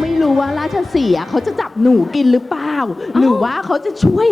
ไม่รู้ว่าราชสีห์อะเขาจะจับหนูกินหรือเปล่า หรือว่าเขาจะช่วย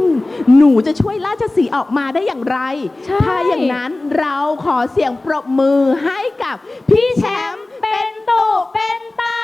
หนูจะช่วยราชสีห์ออกมาได้อย่างไร ใช่ ถ้าอย่างนั้นเราขอเสียงปรบมือให้กับพี่แชมป์เป็นตุเป็นตา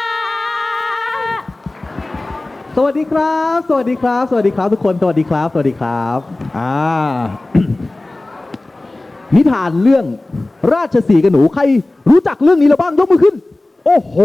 สวัสดีครับ สวัสดีครับ สวัสดีครับทุกคน สวัสดีครับ สวัสดีครับ อ่า นิทานเรื่องราชสีห์กับหนู ใครรู้จักเรื่องนี้แล้วบ้างยกมือขึ้น โอ้โห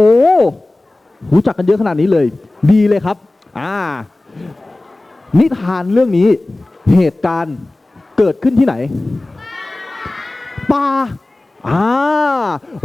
รู้จักกันเยอะขนาดนี้เลย ดีเลยครับ อ่า นิทานเรื่องนี้เหตุการณ์เกิดขึ้นที่ไหนป่าอ่า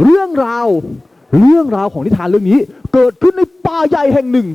เรื่องราว เรื่องราวของนิทานเรื่องนี้ เกิดขึ้นในป่าใหญ่แห่งหนึ่ง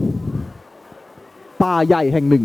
ป่าใหญ่แห่งหนึ่ง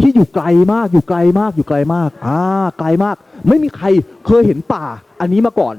ที่อยู่ไกลมากอยู่ไกลมากอยู่ไกลมาก อ่า ไกลมาก ไม่มีใครเคยเห็นป่า อันนี้มาก่อน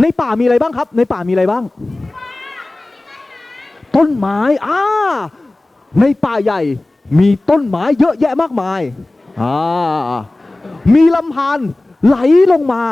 ในป่ามีอะไรบ้างครับ ในป่ามีอะไรบ้าง ต้นไม้อ่าในป่าใหญ่มีต้นไม้เยอะแยะมากมายอ่ามีลำธารไหลลงมา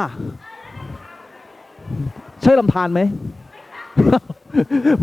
ใช่ลำธารไหม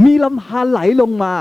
มีลำธารไหลลงมา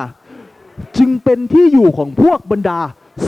จึงเป็นที่อยู่ของพวกบรรดา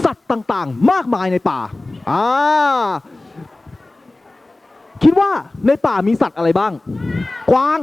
สัตว์ต่างๆ มากมายในป่าอ่าคิดว่าในป่ามีสัตว์อะไรบ้าง กวาง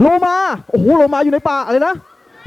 โลมา โอ้โห โลมาอยู่ในป่าอะไรนะ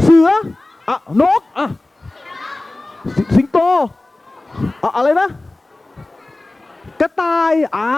เสืออะนกอะสสิงโตอะอะไรนะ กระต่ายอ่า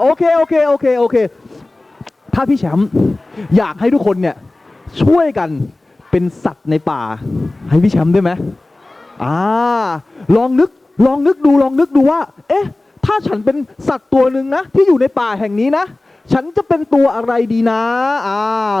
โอเคโอเคโอเคโอเค ถ้าพี่แชมป์อยากให้ทุกคนเนี่ยช่วยกันเป็นสัตว์ในป่า ให้พี่แชมป์ได้ไหมอ่าลองนึกลองนึกดูลองนึกดูว่า เอ๊ะ ถ้าฉันเป็นสัตว์ตัวหนึ่งนะ ที่อยู่ในป่าแห่งนี้นะ ฉันจะเป็นตัวอะไรดีนะ อ่า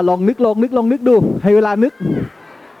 ลองนึกลองนึกลองนึกดู ให้เวลานึก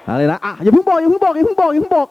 อะไรนะอะอย่าเพิ่งบอกอย่าเพิ่งบอกอย่าเพิ่งบอกอย่าเพิ่งบอก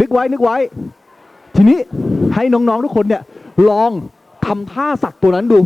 นึกไว้นึกไว้ ทีนี้ให้น้องๆทุกคนเนี่ยลองทำท่าสัตว์ตัวนั้นดู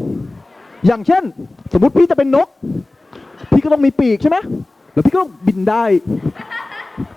อย่างเช่น สมมติพี่จะเป็นนก พี่ก็ต้องมีปีกใช่ไหมแล้วพี่ก็ต้องบินได้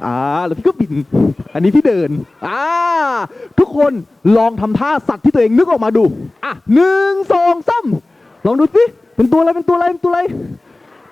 อ่าแล้วพี่ก็บิน อันนี้พี่เดินอ่าทุกคนลองทำท่าสัตว์ที่ตัวเองนึกออกมาดูอะหนึ่งสองสามลองดูสิเป็นตัวอะไรเป็นตัวอะไรเป็นตัวอะไร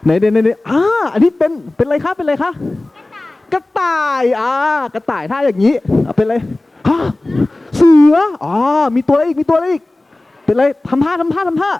ไหนไหนไหนไหนอ่าอันนี้เป็นเป็นอะไรคะเป็นอะไรคะ กระต่ายอ่ากระต่ายท่าอย่างนี้อะเป็นอะไรฮะเสืออ๋อมีตัวอะไรอีกมีตัวอะไรอีกเป็นอะไรทำท่าทำท่าทำท่า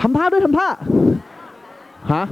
ทำท่าด้วยทำท่าฮะ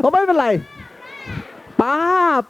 เอาไม่เป็นไรป้า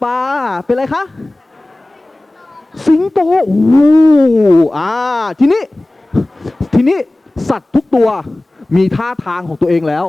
ป้าเป็นไรคะสิงโตโอ้อ่าทีนี้ ทีนี้สัตว์ทุกตัวมีท่าทางของตัวเองแล้ว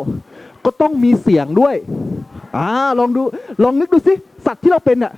ก็ต้องมีเสียงด้วย อ่าลองดูลองนึกดูสิสัตว์ที่เราเป็นน่ะ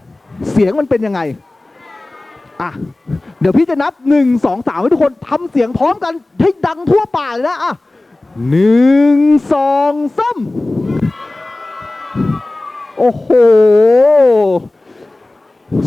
เสียงมันเป็นยังไงอะเดี๋ยวพี่จะนับหนึ่งสองสามให้ทุกคนทำเสียงพร้อมกันให้ดังทั่วป่าเลยนะอะหนึ่งสองสามโอ้โห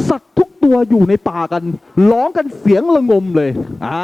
สัตว์ทุกตัวอยู่ในป่ากันร้องกันเสียงระงมเลย อ่า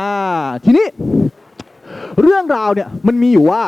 ทีนี้ เรื่องราวเนี่ยมันมีอยู่ว่า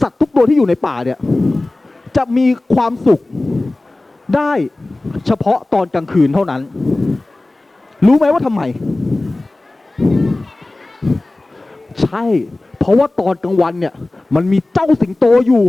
สัตว์ทุกตัวที่อยู่ในป่าเนี่ย จะมีความสุขได้เฉพาะตอนกลางคืนเท่านั้น รู้ไหมว่าทำไม ใช่ เพราะว่าตอนกลางวันเนี่ย มันมีเจ้าสิงโตอยู่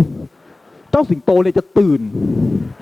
เจ้าสิงโตเนี่ยจะตื่น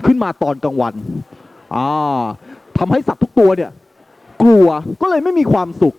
ขึ้นมาตอนกลางวัน อ่าทำให้สัตว์ทุกตัวเนี่ย กลัวก็เลยไม่มีความสุข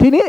ทีนี้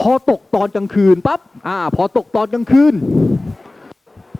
พอตกตอนกลางคืนปั๊บอ่า พอตกตอนกลางคืน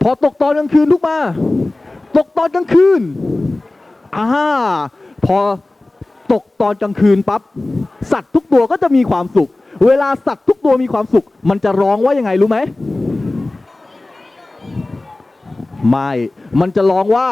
อตกตอนกลางคืนลุกมา ตกตอนกลางคืนอ่าพอตกตอนกลางคืนปั๊บสัตว์ทุกตัวก็จะมีความสุข เวลาสัตว์ทุกตัวมีความสุข มันจะร้องว่ายังไงรู้ไหมไม่ มันจะร้องว่า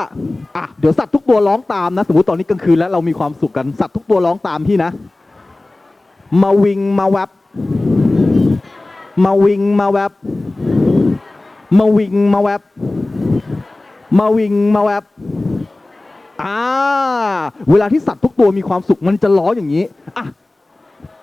อะ เดี๋ยวสัตว์ทุกตัวร้องตามนะ สมมติตอนนี้กลางคืนแล้วเรามีความสุขกัน สัตว์ทุกตัวร้องตามพี่นะ มาวิงมาแวบ มาวิงมาแวบ มาวิงมาแวบ มาวิงมาแวบอ่าเวลาที่สัตว์ทุกตัวมีความสุขมันจะร้องอย่างนี้อะ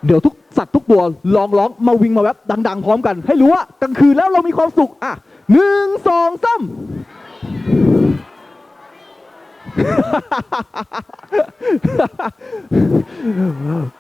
เดี๋ยวทุกสัตว์ทุกตัวลองร้องมาวิงมาแวบดัง ๆ พร้อมกัน ให้รู้ว่ากลางคืนแล้วเรามีความสุขอะหนึ่งสองสาม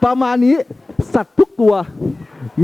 ประมาณนี้สัตว์ทุกตัว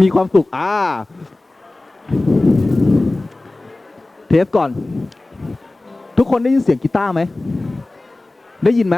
มีความสุขอ่า เทสก่อน ทุกคนได้ยินเสียงกีตาร์ไหม ได้ยินไหม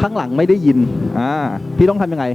ข้างหลังไม่ได้ยิน อ่า พี่ต้องทำยังไง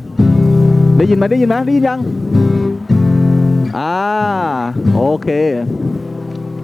ได้ยินไหมได้ยินไหมได้ยินยัง อ่า โอเค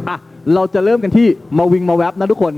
อะ เราจะเริ่มกันที่มาวิงมาแวบนะทุกคน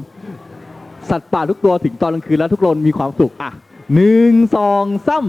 สัตว์ป่าทุกตัวถึงตอนกลางคืนแล้วทุกคนมีความสุข อะหนึ่งสองสาม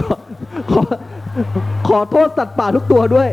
ขอขอขอโทษสัตว์ป่าทุกตัวด้วย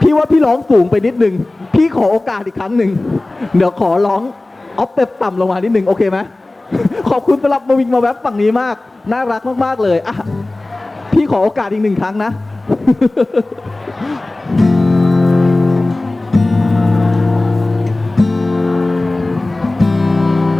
พี่ว่าพี่ร้องสูงไปนิดนึง พี่ขอโอกาสอีกครั้งหนึ่ง เดี๋ยวขอร้องออฟเต็ปต่ำลงมานิดนึงโอเคไหมขอบคุณสำหรับมาวิงมาแวบฝั่งนี้มาก น่ารักมาก ๆ เลยอะพี่ขอโอกาสอีกหนึ่งครั้งนะ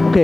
โอเค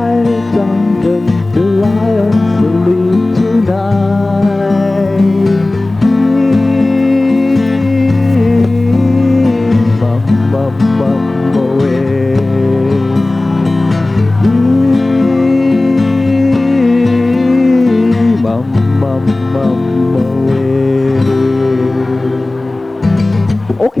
โอเค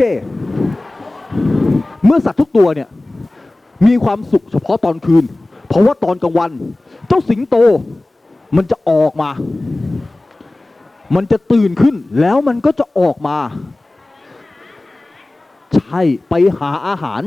เมื่อสัตว์ทุกตัวเนี่ย มีความสุขเฉพาะตอนคืน เพราะว่าตอนกลางวัน เจ้าสิงโต มันจะออกมา มันจะตื่นขึ้น แล้วมันก็จะออกมา ใช่ไปหาอาหาร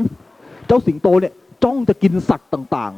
เจ้าสิงโตเนี่ยจ้องจะกินสัตว์ต่าง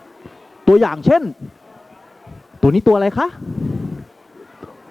ๆ ตัวอย่างเช่น ตัวนี้ตัวอะไรคะ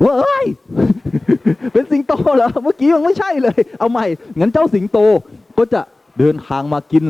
เว้ยเป็นสิงโตเหรอเมื่อกี้มันไม่ใช่เลย เอาใหม่งั้นเจ้าสิงโตก็จะเดินทางมากิน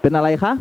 เป็นอะไรคะ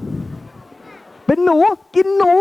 เป็นหนูกินหนู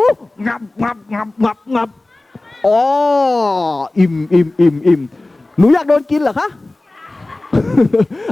งับงับงับงับงับอ๋ออิ่มอิ่มอิ่มอิ่มหนูอยากโดนกินเหรอคะ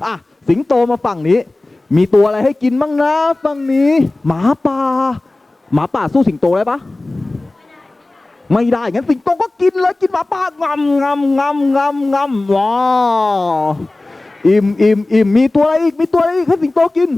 อะสิงโตมาฝั่งนี้ มีตัวอะไรให้กินบ้างนะฝั่งนี้ หมาป่าหมาป่าสู้สิงโตได้ปะ ไม่ได้งั้นสิงโตก็กินเลยกินหมาป่างำงำงำงำงำว้าอิ่มอิ่มอิ่มมีตัวอะไรอีกมีตัวอะไรอีกให้สิงโตกิน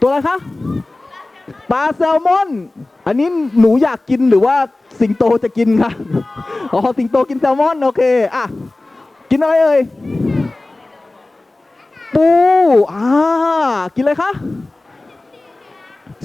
ตัวอะไรคะปลาแซลมอน อันนี้หนูอยากกินหรือว่าสิงโตจะกินคะอ๋อสิงโตกินแซลมอนโอเคอะกินอะไรเอ่ยปูอ่ากินอะไรคะ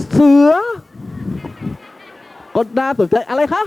เสือ ก็น่าสนใจอะไรคะ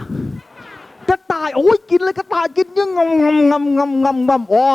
กระต่ายโอ้ยกินเลยกระต่ายกินยังงำงำงำงำงำงำว้า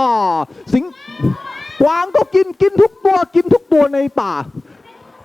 สิงกวางก็กินกินทุกตัวกินทุกตัวในป่า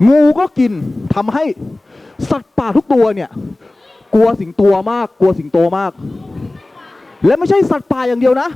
งูก็กินทำให้สัตว์ป่าทุกตัวเนี่ย กลัวสิงโตมาก กลัวสิงโตมาก และไม่ใช่สัตว์ป่าอย่างเดียวนะ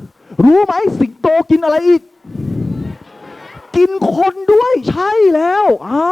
รู้ไหมสิงโตกินอะไรอีก กินคนด้วยใช่แล้วอ่า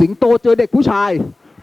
สิงโตเจอเด็กผู้ชาย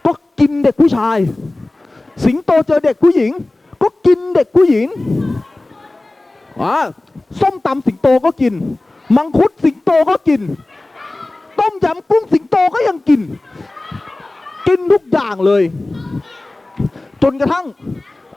ก็กินเด็กผู้ชาย สิงโตเจอเด็กผู้หญิง ก็กินเด็กผู้หญิงอ่าส้มตำสิงโตก็กิน มังคุดสิงโตก็กิน ต้มยำกุ้งสิงโตก็ยังกิน กินทุกอย่างเลย จนกระทั่ง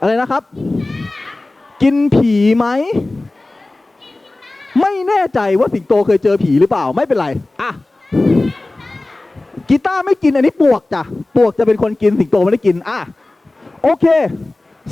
อะไรนะครับ กินผีไหม ไม่แน่ใจว่าสิงโตเคยเจอผีหรือเปล่า ไม่เป็นไร อะ กีตาร์ไม่กินอันนี้ปวกจ้ะปวกจะเป็นคนกินสิงโตไม่ได้กินอะโอเค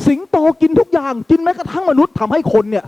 สิงโตกินทุกอย่างกินแม้กระทั่งมนุษย์ทำให้คนเนี่ย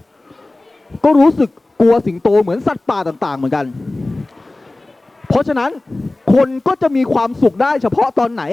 ก็รู้สึกกลัวสิงโตเหมือนสัตว์ป่าต่าง ๆ เหมือนกัน เพราะฉะนั้นคนก็จะมีความสุขได้เฉพาะตอนไหน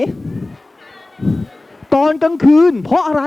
ตอนกลางคืน เพราะอะไร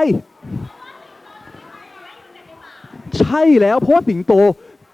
ใช่แล้วเพราะสิงโต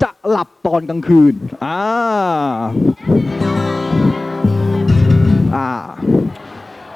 จะหลับตอนกลางคืน อ่า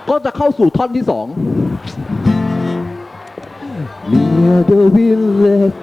ก็จะเข้าสู่ท่อนที่สอง Near the village,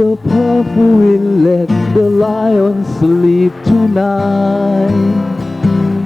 the purple village, the lion sleep tonight.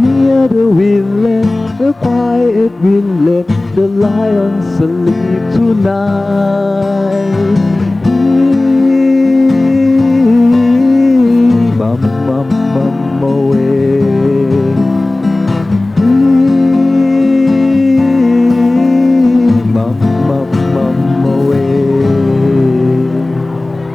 Near the village, the quiet village, the lion sleep tonight.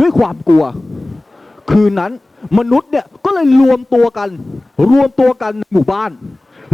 ด้วยความกลัว คืนนั้นมนุษย์เนี่ยก็เลยรวมตัวกัน รวมตัวกันในหมู่บ้าน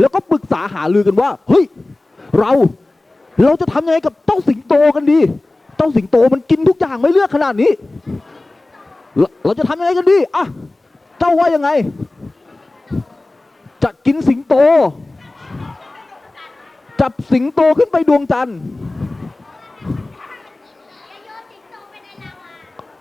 แล้วก็ปรึกษาหารือกันว่า เฮ้ย เราเราจะทำยังไงกับเจ้าสิงโตกันดีเจ้าสิงโตมันกินทุกอย่างไม่เลือกขนาดนี้เราเราจะทำยังไงกันดีอะเจ้าว่ายังไง จะกินสิงโต จับสิงโตขึ้นไปดวงจันทร์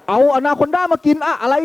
เอาอนาคอนด้ามากินอะอะไร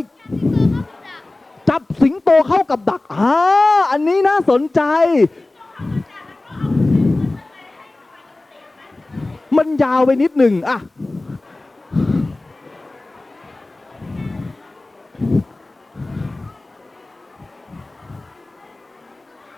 จับสิงโตเข้ากับดักอ่าอันนี้น่าสนใจ มันยาวไปนิดหนึ่งอะ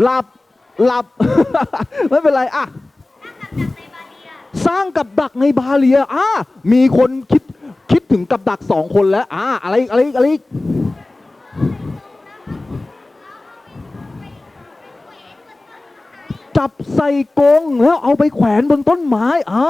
หลับหลับ ไม่เป็นไรอะสร้างกับดักในบาเลียอ่ามีคนคิด คิดถึงกับดักสองคนแล้วอ่าอะไรอะไรอะไรจับใส่กรงแล้วเอาไปแขวนบนต้นไม้อ่า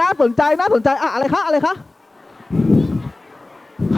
น่าสนใจน่าสนใจอะอะไรคะอะไรคะ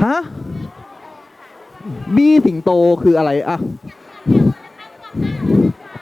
ฮะบี้สิงโตคืออะไรอะ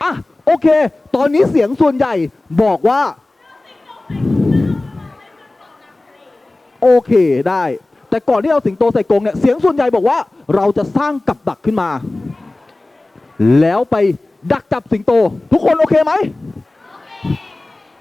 อะโอเค ตอนนี้เสียงส่วนใหญ่บอกว่า โอเคได้ แต่ก่อนที่เอาสิงโตใส่กรงเนี่ยเสียงส่วนใหญ่บอกว่า เราจะสร้างกับดักขึ้นมา แล้วไปดักจับสิงโต ทุกคนโอเคไหม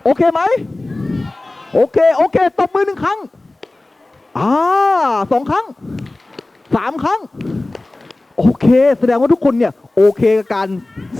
โอเคไหมโอเคโอเคตบมือหนึ่งครั้งอ่าสองครั้งสามครั้ง โอเค แสดงว่าทุกคนเนี่ย โอเคกับการ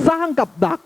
สร้างกับดัก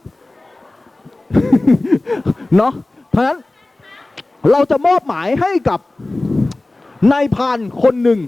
เนาะเพราะฉะนั้นเราจะมอบหมายให้กับ นายพานคนหนึ่ง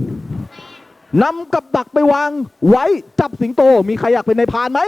นำกับดักไปวางไว้จับสิงโต มีใครอยากเป็นนายพานไหม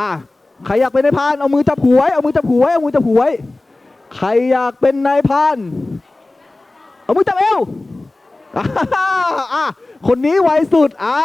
อะใครอยากเป็นนายพานเอามือจับหัวไว้เอามือจับหัวไว้เอามือจับหัวไว้ใครอยากเป็นนายพานเอามือจับเอวอะคนนี้ไวสุดอ้า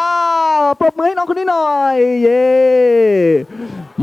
วปรบมือให้น้องคนนี้หน่อย เย่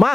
มา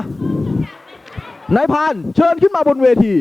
นายพานเชิญขึ้นมาบนเวที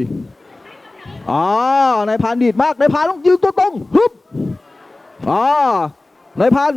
อ่านายพรานดีดมากนายพรานต้องยืนตัวตรงฮึบอ่านายพราน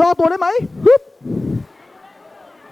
ย่อตัวได้ไหมฮึบ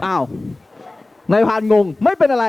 อ้าวนายพรานงงไม่เป็นอะไร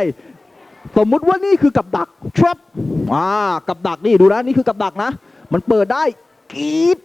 สมมุติว่านี่คือกับดัก trap อ่ากับดักนี่ดูนะนี่คือกับดักนะ มันเปิดได้กรีด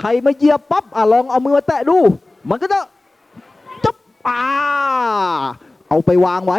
ใครมาเหยียบปั๊บอะลองเอามือมาแตะดู มันก็จะจับอ่าเอาไปวางไว้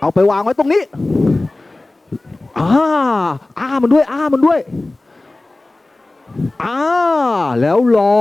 เอาไปวางไว้ตรงนี้ อ่าอ่ามันด้วยอ่ามันด้วยอ่าแล้วรอ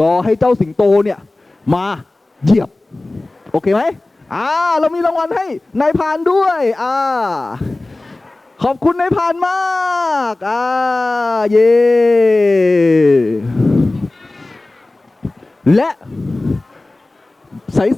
รอให้เจ้าสิงโตเนี่ย มาเหยียบ โอเคไหมอ่า เรามีรางวัลให้นายพานด้วยอ่าขอบคุณนายพานมากอ่าเย่และ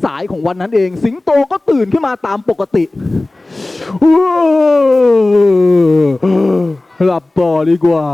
สายๆของวันนั้นเอง สิงโตก็ตื่นขึ้นมาตามปกติ หลับต่อดีกว่า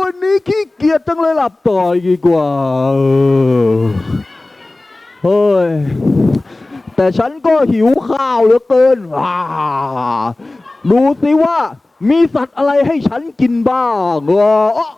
วันนี้ขี้เกียจจังเลยหลับต่อดีกว่าเฮ้ยแต่ฉันก็หิวข้าวเหลือเกิน ดูสิว่ามีสัตว์อะไรให้ฉันกินบ้างเอออ๊ะ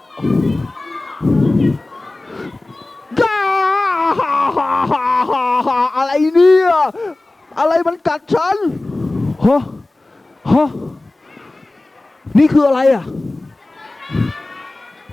กาอะไร เนี่ย อะไรมันกัดฉันฮะฮะนี่คืออะไรอะ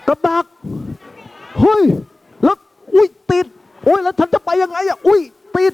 กับดักเฮ้ยแล้วอุ้ยติดโอ้ยแล้วฉันจะไปยังไงอะอุ้ยติด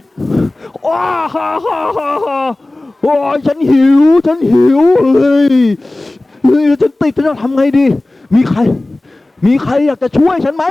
ว้าฮ่าฮ่าฮ่าฮ่าโอ้ยฉันหิว ฉันหิวเฮ้ยเฮ้ยฉันติดฉันจะทำไงดี มีใคร มีใครอยากจะช่วยฉันไหม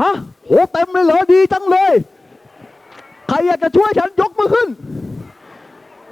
ฮะโหเต็มเลยเหรอดีจังเลย ใครอยากจะช่วยฉันยกมือขึ้น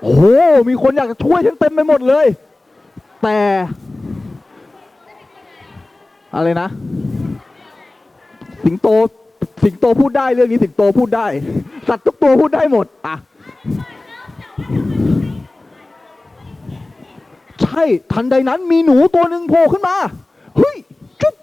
โอ้โห มีคนอยากจะช่วยฉันเต็มไปหมดเลย แต่ อะไรนะ สิงโต สิงโตพูดได้เรื่องนี้สิงโตพูดได้ สัตว์ทุกตัวพูดได้หมด อะ ใช่ ทันใดนั้นมีหนูตัวหนึ่งโผล่ขึ้นมา เฮ้ย จุ๊บ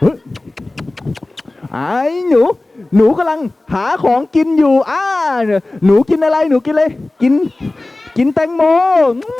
เฮ้ย ไอ้หนู หนูกำลังหาของกินอยู่อ่าหนูกินอะไรหนูกินเลย กิน กินแตงโมอื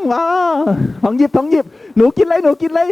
มอ่าของหยิบของหยิบ หนูกินอะไรหนูกินอะไร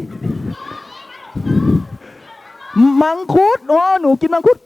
มังคุดโอ้หนูกินมังคุด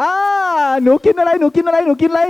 อ่าหนูกินอะไรหนูกินอะไรหนูกินอะไร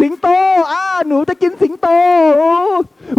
สิงโตอ่าหนูจะกินสิงโตโอ้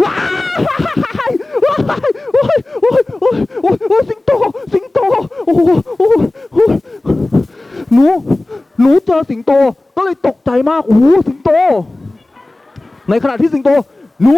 ว้ายว้ายโอ้ยโอ้ยโอ้ยโอ้ยโอ้ยสิงโต สิงโต โอ้โหโอ้โหโอ้โหหนู หนูเจอ สิงโตก็เลยตกใจมากโอ้โหสิงโต ในขณะที่สิงโต หนู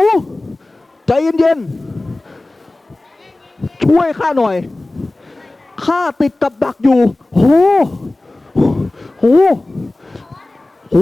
ใจเย็นๆ ช่วยข้าหน่อย ข้าติดกับดักอยู่โหโหโห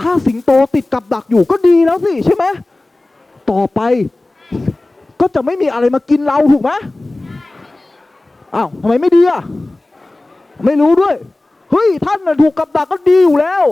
ถ้าสิงโตติดกับดักอยู่ก็ดีแล้วสิใช่ไหมต่อไป ก็จะไม่มีอะไรมากินเราถูกไหมอ้าวทำไมไม่ดีอะ ไม่รู้ด้วย เฮ้ยท่านน่ะถูกกับดักก็ดีอยู่แล้ว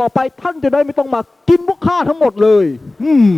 ต่อไปท่านจะได้ไม่ต้องมากินพวกข้าทั้งหมดเลย อืม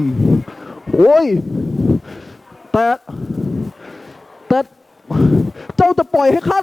โอ้ยแต่แต่เจ้าจะปล่อยให้ข้า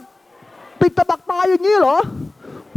ติดกับดักตายอย่างนี้เหรอ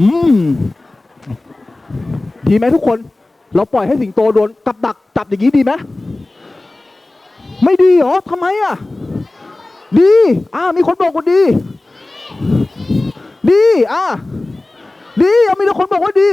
อืมดีไหมทุกคน เราปล่อยให้สิงโตโดนกับดักจับอย่างนี้ดีไหมไม่ดีเหรอทำไมอะ ดี อ่ามีคนบอกว่าดี ดี อ่า ดีอะมีคนบอกว่าดี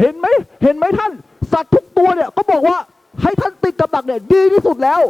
เห็นไหมเห็นไหมท่าน สัตว์ทุกตัวเนี่ยก็บอกว่าให้ท่านติดกับดักเนี่ยดีที่สุดแล้ว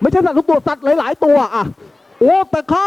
ไม่ใช่สัตว์ทุกตัวสัตว์หลาย ๆ ตัวอะโอ้แต่ข้า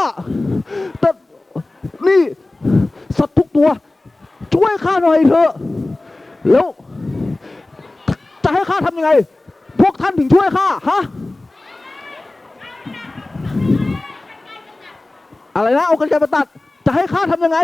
แต่นี่สัตว์ทุกตัว ช่วยข้าหน่อยเถอะแล้วจะให้ข้าทำยังไง พวกท่านถึงช่วยข้าฮะอะไรนะเอากันไกรมาตัด จะให้ข้าทำยังไง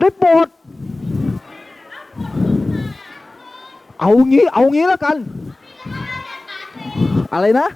ได้โปรดเอางี้ เอางี้แล้วกัน อะไรนะ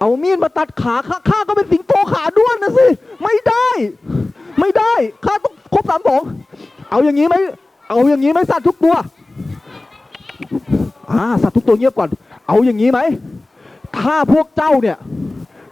เอามีดมาตัดขาข้าข้าก็เป็นสิงโตขาด้วนนะสิ ไม่ได้ ไม่ได้ข้าต้องครบสามสองเอาอย่างนี้ไหมเอาอย่างนี้ไหมสัตว์ทุกตัวอ่าสัตว์ทุกตัวเงียบก่อน เอาอย่างนี้ไหมถ้าพวกเจ้าเนี่ย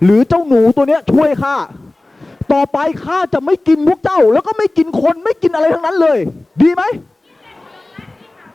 หรือเจ้าหนูตัวเนี้ยช่วยข้า ต่อไปข้าจะไม่กินพวกเจ้า แล้วก็ไม่กินคนไม่กินอะไรทั้งนั้นเลย ดีไหม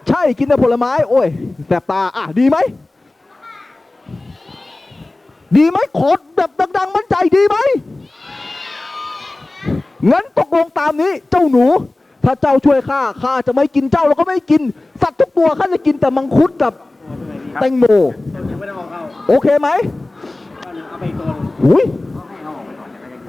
ใช่กินแต่ผลไม้ โอ้ยแสบตาอะดีไหม ดีไหมขอแบบดัง ๆ มั่นใจดีไหมงั้นตกลงตามนี้เจ้าหนู ถ้าเจ้าช่วยข้าข้าจะไม่กินเจ้าแล้วก็ไม่กิน สัตว์ทุกตัวข้าจะกินแต่มังคุดกับแตงโมยังไม่ได้เอาเข้าโอเคไหมเอาไปอีกตัวหนึงหุย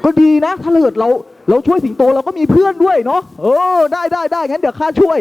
ก็ดีนะถ้าเกิดเราเราช่วยสิงโตเราก็มีเพื่อนด้วยเนาะเออได้ได้ได้งั้นเดี๋ยวข้าช่วย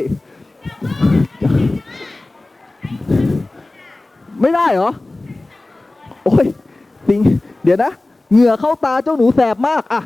ไม่ได้เหรอ โอ้ยสิงเดี๋ยวนะเหงื่อเข้าตาเจ้าหนูแสบมากอะ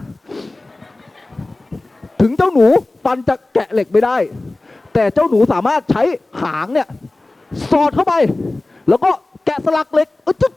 ถึงเจ้าหนูฟันจะแกะเหล็กไม่ได้ แต่เจ้าหนูสามารถใช้หางเนี่ย สอดเข้าไป แล้วก็แกะสลักเหล็กอึดจุด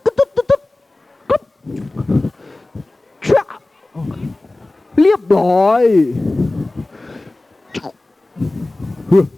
ร้อย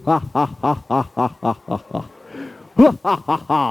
ฮ่าฮ่า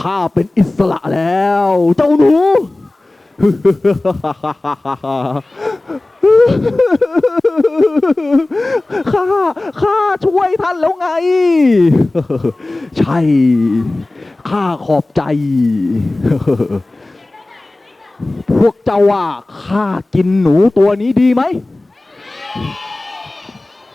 ข้าเป็นอิสระแล้ว เจ้าหนูข้าข้าช่วยท่านแล้วไง ใช่ ข้าขอบใจ พวกเจ้าว่าข้ากินหนูตัวนี้ดีไหม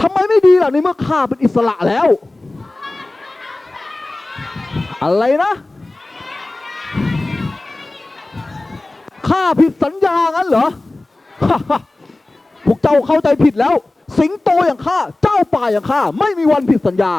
ทำไมไม่ดีล่ะในเมื่อข้าเป็นอิสระแล้ว อะไรนะข้าผิดสัญญางั้นเหรอพวกเจ้าเข้าใจผิดแล้ว สิงโตอย่างข้าเจ้าป่าอย่างข้าไม่มีวันผิดสัญญา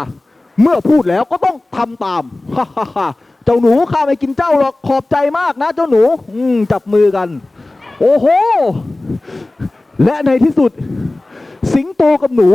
เมื่อพูดแล้วก็ต้องทำตามฮ่า เจ้าหนูข้าไม่กินเจ้าหรอกขอบใจมากนะเจ้าหนู อืมจับมือกัน โอ้โห และในที่สุด สิงโตกับหนู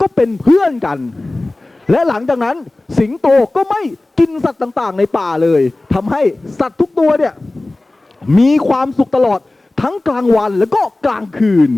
ก็เป็นเพื่อนกัน และหลังจากนั้น สิงโตก็ไม่กินสัตว์ต่างๆ ในป่าเลยทำให้สัตว์ทุกตัวเนี่ย มีความสุขตลอดทั้งกลางวันแล้วก็กลางคืน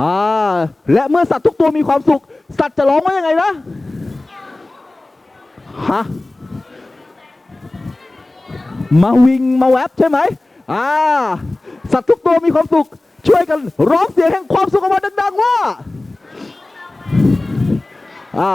อ่าและเมื่อสัตว์ทุกตัวมีความสุข สัตว์จะร้องว่ายังไงนะฮะ มาวิงมาแวบใช่ไหมอ่าสัตว์ทุกตัวมีความสุข ช่วยกันร้องเสียงแห่งความสุขออกมาดังๆว่าอ่า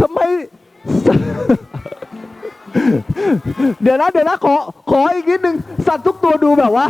ทำไม เดี๋ยวนะเดี๋ยวนะขอขออีกนิดนึงสัตว์ทุกตัวดูแบบว่า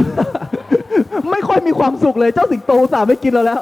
ไม่ค่อยมีความสุขเลยเจ้าสิงโตสาห์ไม่กินเราแล้ว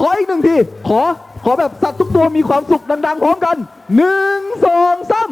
ขออีกหนึ่งทีขอ ขอแบบสัตว์ทุกตัวมีความสุขดังๆพร้อมกันหนึ่งสองสาม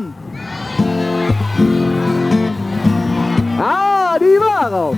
อ่าดีมากอะ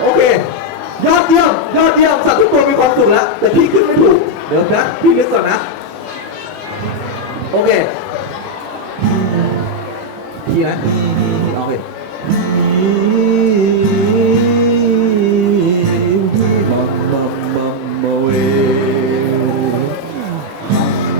โอเค ยอดเยี่ยมยอดเยี่ยมสัตว์ทุกตัวมีความสุขแล้ว แต่พี่ขึ้นไม่ถูก เดี๋ยวนะ พี่นึกก่อนนะ โอเคพี่นะ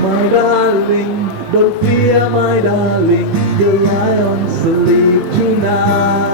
My darling don't fear my darling. The lion sleep tonight.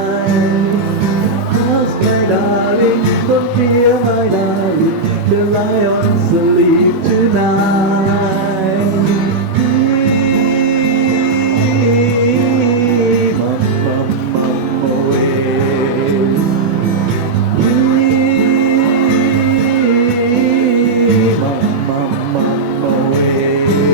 Darling don't fear my darling. Sleep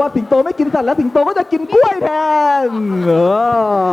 ว่าสิงโตไม่กินสัตว์แล้วสิงโตก็จะกินกล้วยแทนเอ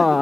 อ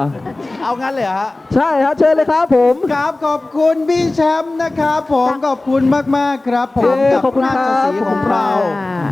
เอางั้นเลยเหรอฮะ ใช่ฮะเชิญเลยครับผม ครับขอบคุณพี่แชมป์นะครับผมขอบคุณมากๆครับผมเย้กับขอบคุณราคชรับสีห์ของเรา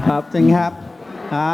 ครับ จริงครับอ่า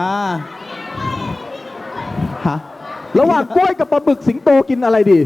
ฮะ ระหว่างกล้วยกับปลาบึกสิงโตกินอะไรดี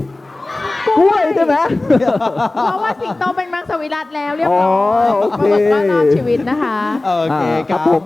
กล้วยใช่ไหม เพราะว่าสิงโตเป็นมังสวิรัตแล้วเรียบร้อยอ๋อโอเค ปรากฏว่ารอดชีวิตนะคะ โอเคอ่าคครัรับบผม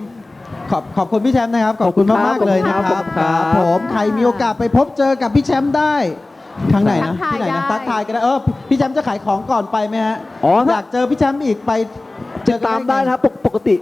ขอบขอบคุณพี่แชมป์นะครับ ขอบคุณขอบคุณครับมากๆเลยนะคขรัอบบคุณครับ ผมใครมีโอกาสไปพบเจอกับพี่แชมป์ได้ทางไหนนะทักทายที่ไหนนะได้ทักทายกันได้เออพี่แชมป์จะขายของก่อนไปไหมฮะอ๋อถ้าอยากเจอพี่แชมป์อีกไปเจอกันตามได้งนะครับปกปกติ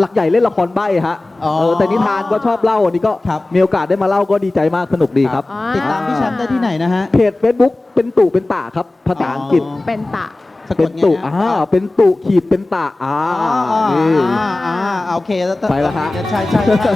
หลักใหญ่เล่นละครใบ้ฮะอ๋อเออแต่นิทานก็ชอบเล่าอันนี้ก็ครับมีโอกาสได้มาเล่าก็ดีใจมากสนุกดีครับอ๋อติดตามพี่แชมป์ได้ที่ไหนนะฮะเพจ Facebook เป็นตู่เป็นตาครับภาษาอังกฤษเป็นตะ สะกเป็ดนไงตู่นะอ่าเป็นตู่ขีดเป็นตาอ่าอ่าอ่านี่ อ่าอ่าโอเคแล้วไปแล้วฮะ ใช่ใช่ใช่